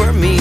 over me.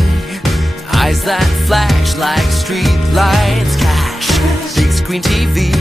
Eyes that flash like street lights. Cash, big screen TV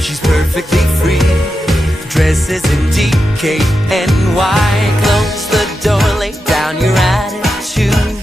She's perfectly free. Dresses in DKNY Close the door, lay down your attitude.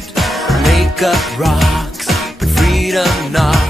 Makeup rocks, but freedom knocks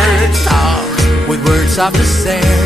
Words talk with words of despair.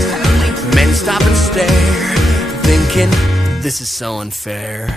Men stop and stare, thinking this is so unfair.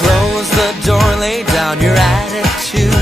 Close the door, lay down your attitude.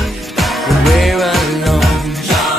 When we're alone,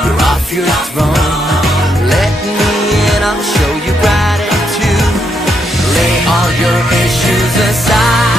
you're off your throne. Let me in, I'll show you gratitude. Lay all your issues aside.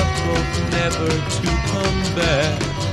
love hope never to come back.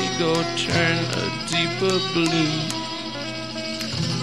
indigo turn a deeper blue.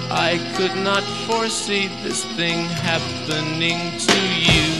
I could not foresee this thing happening to you.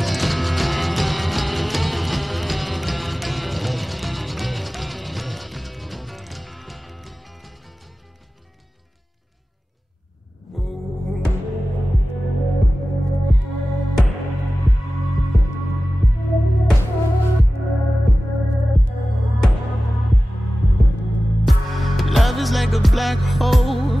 like a black hole.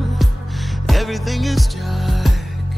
Everything is dark.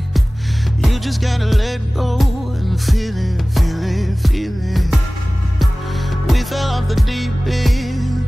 You just gotta let go and feel it, feel it, feel it. We fell off the deep end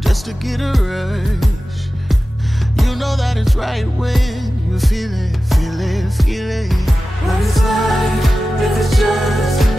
just to get a rush. You know that it's right when you feel it, feel it, feel it. What it's like if it's just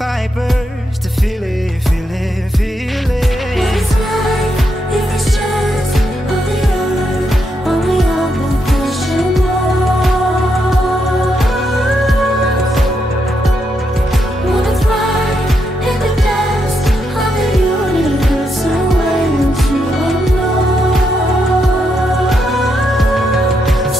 fibers to feel it.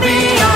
be